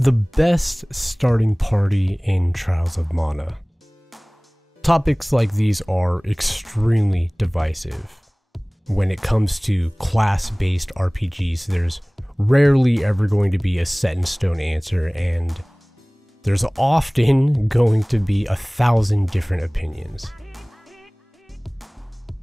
The best starting party in Trials of Mana. Topics like these are extremely divisive. When it comes to class based RPGs, there's rarely ever going to be a set in stone answer, and there's often going to be a thousand different opinions.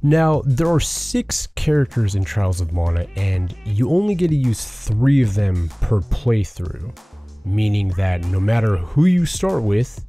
Now, there are six characters in Trials of Mana, and you only get to use three of them per playthrough meaning that no matter who you start with,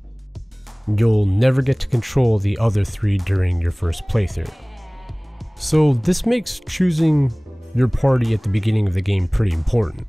you'll never get to control the other three during your first playthrough. So this makes choosing your party at the beginning of the game pretty important.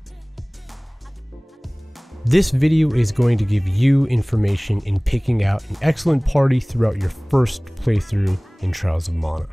This video is going to give you information in picking out an excellent party throughout your first playthrough in Trials of Mana.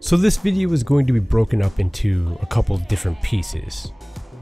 So this video is going to be broken up into a couple different pieces.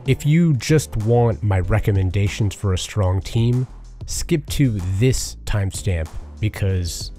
If you just want my recommendations for a strong team, skip to this timestamp because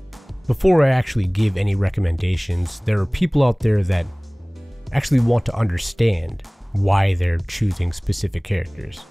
before I actually give any recommendations, there are people out there that actually want to understand why they're choosing specific characters.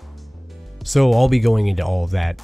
So I'll be going into all of that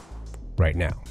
right now.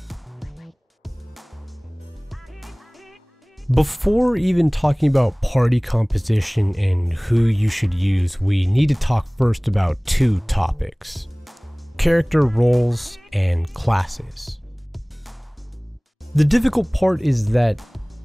Before even talking about party composition and who you should use, we need to talk first about two topics. Character roles and classes. The difficult part is that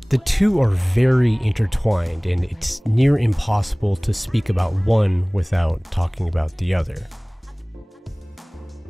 the two are very intertwined and it's near impossible to speak about one without talking about the other.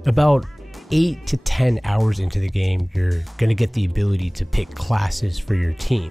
About 8 to 10 hours into the game, you're going to get the ability to pick classes for your team.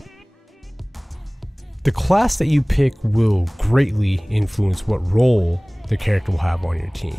The class that you pick will greatly influence what role the character will have on your team.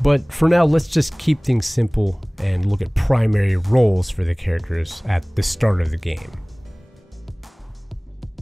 But for now, let's just keep things simple and look at primary roles for the characters at the start of the game.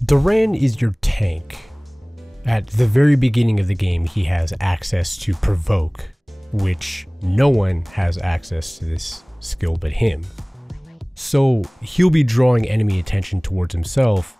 Duran is your tank. At the very beginning of the game, he has access to Provoke, which no one has access to this skill but him. So he'll be drawing enemy attention towards himself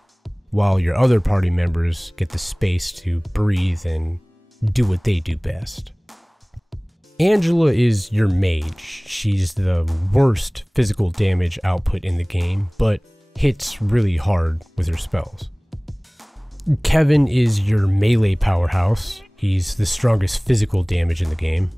while your other party members get the space to breathe and do what they do best. Angela is your mage. She's the worst physical damage output in the game, but hits really hard with her spells. Kevin is your melee powerhouse. He's the strongest physical damage in the game.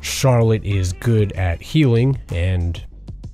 Charlotte is good at healing and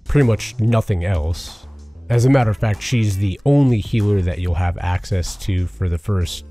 pretty much nothing else. As a matter of fact, she's the only healer that you'll have access to for the first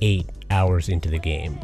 8 hours into the game.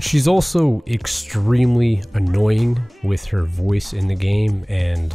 She's also extremely annoying with her voice in the game and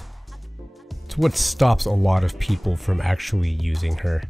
it's what stops a lot of people from actually using her.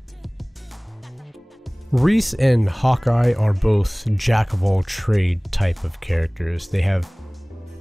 Riesz and Hawkeye are both jack of all trade type of characters. They have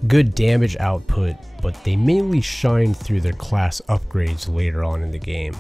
good damage output, but they mainly shine through their class upgrades later on in the game.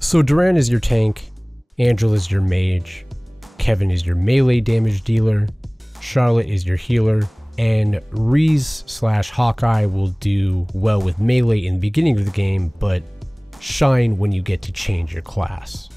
So Duran is your tank, Angel is your mage, Kevin is your melee damage dealer, Charlotte is your healer, and Riesz slash Hawkeye will do well with melee in the beginning of the game, but shine when you get to change your class.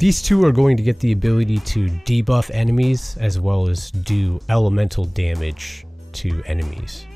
These two are going to get the ability to debuff enemies as well as do elemental damage to enemies.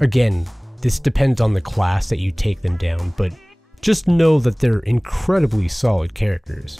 Again, this depends on the class that you take them down, but just know that they're incredibly solid characters.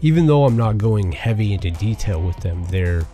Even though I'm not going heavy into detail with them, they're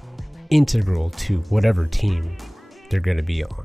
integral to whatever team they're going to be on.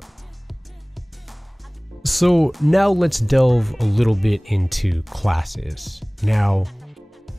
So now let's delve a little bit into classes. Now,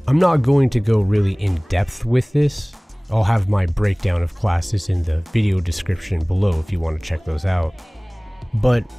I'm not going to go really in depth with this. I'll have my breakdown of classes in the video description below if you want to check those out. But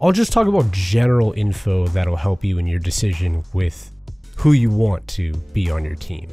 I'll just talk about general info that'll help you in your decision with who you want to be on your team.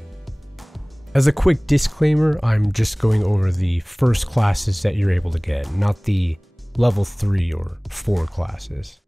As a quick disclaimer, I'm just going over the first classes that you're able to get, not the level 3 or 4 classes.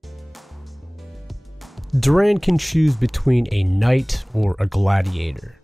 Duran can choose between a knight or a gladiator.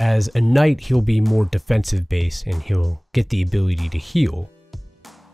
As a knight, he'll be more defensive based and he'll get the ability to heal.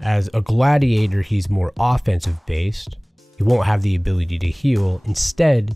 As a gladiator, he's more offensive based. He won't have the ability to heal. Instead,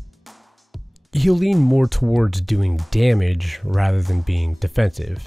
he'll lean more towards doing damage rather than being defensive.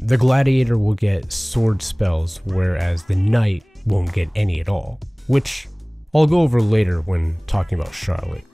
the gladiator will get sword spells, whereas the knight won't get any at all, which I'll go over later when talking about Charlotte.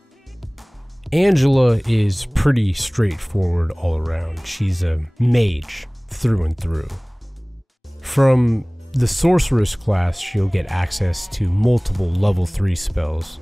Angela is pretty straightforward all around. She's a mage through and through. From the sorceress class, she'll get access to multiple level 3 spells,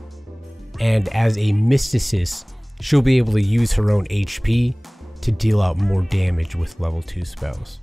and as a mysticist, she'll be able to use her own HP to deal out more damage with level 2 spells.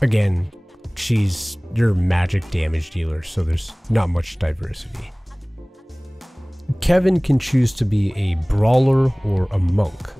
Again, she's your magic damage dealer, so there's not much diversity. Kevin can choose to be a brawler or a monk.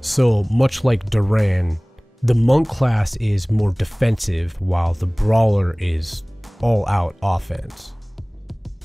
So much like Duran, the monk class is more defensive while the brawler is all out offense.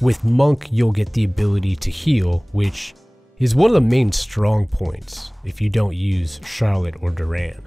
With monk you'll get the ability to heal which is one of the main strong points if you don't use Charlotte or Duran.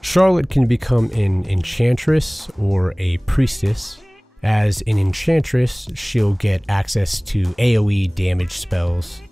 Charlotte can become an enchantress or a priestess as an enchantress, she'll get access to AoE damage spells,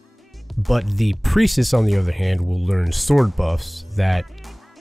but the priestess on the other hand will learn sword buffs that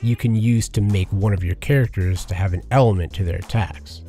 you can use to make one of your characters to have an element to their attacks.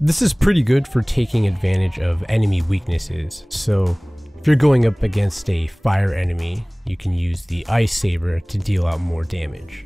This is pretty good for taking advantage of enemy weaknesses, so if you're going up against a fire enemy, you can use the ice saber to deal out more damage.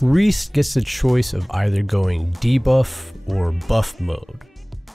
Riesz gets the choice of either going debuff or buff mode.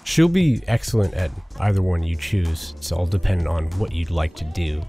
She'll be excellent at either one you choose, it's all dependent on what you'd like to do.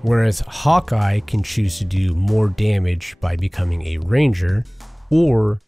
Whereas Hawkeye can choose to do more damage by becoming a ranger, or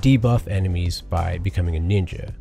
debuff enemies by becoming a ninja.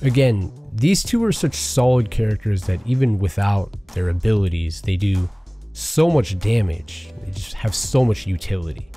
Again, these two are such solid characters that even without their abilities, they do so much damage. They just have so much utility.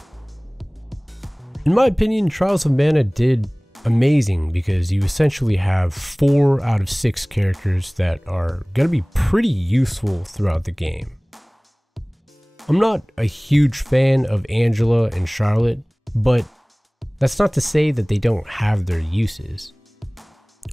In my opinion, Trials of Mana did amazing because you essentially have four out of six characters that are going to be pretty useful throughout the game. I'm not a huge fan of Angela and Charlotte, but that's not to say that they don't have their uses.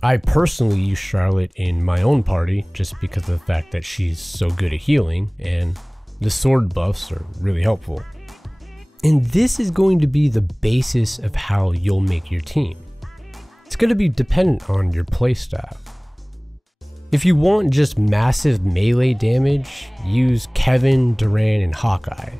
I personally use Charlotte in my own party just because of the fact that she's so good at healing and the sword buffs are really helpful. And this is going to be the basis of how you'll make your team. It's going to be dependent on your playstyle. If you want just massive melee damage, use Kevin, Duran, and Hawkeye.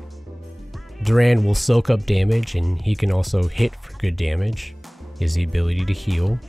Duran will soak up damage and he can also hit for good damage. The ability to heal.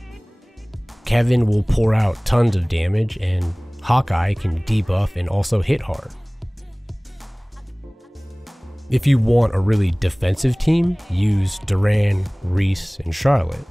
Kevin will pour out tons of damage and Hawkeye can debuff and also hit hard. If you want a really defensive team, use Duran, Riesz, and Charlotte.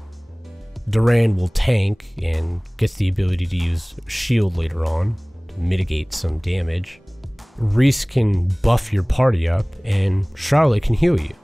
Duran will tank and gets the ability to use shield later on to mitigate some damage. Riesz can buff your party up and Charlotte can heal you.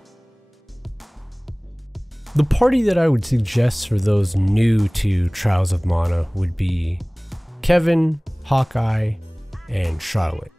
The party that I would suggest for those new to Trials of Mana would be Kevin, Hawkeye, and Charlotte.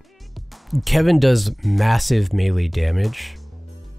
Kevin does massive melee damage.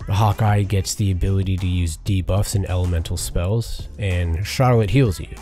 Hawkeye gets the ability to use debuffs and elemental spells, and Charlotte heals you.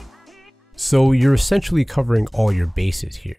So you're essentially covering all your bases here.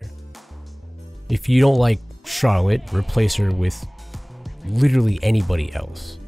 If you don't like Charlotte, replace her with literally anybody else.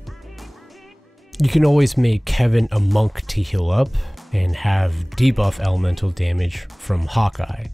You can always make Kevin a monk to heal up and have debuff elemental damage from Hawkeye.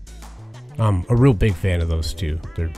I'm a real big fan of those two. They're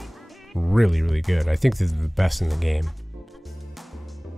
really, really good. I think they're the best in the game.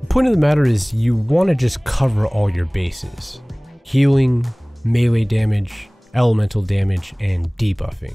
The point of the matter is you want to just cover all your bases. Healing, melee damage, elemental damage, and debuffing.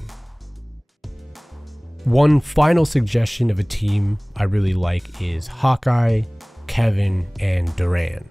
One final suggestion of a team I really like is Hawkeye, Kevin, and Duran.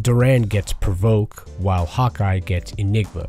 Duran gets Provoke, while Hawkeye gets Enigma.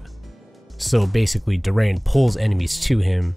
So basically, Duran pulls enemies to him,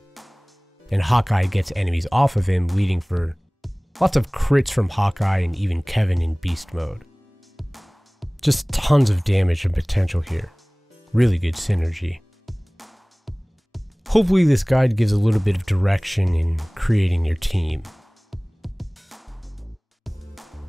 and Hawkeye gets enemies off of him, leading for lots of crits from Hawkeye and even Kevin in beast mode. Just tons of damage and potential here. Really good synergy. Hopefully this guide gives a little bit of direction in creating your team.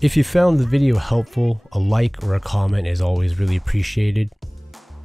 If you found the video helpful, a like or a comment is always really appreciated.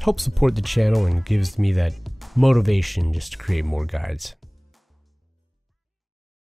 Helps support the channel and gives me that motivation just to create more guides.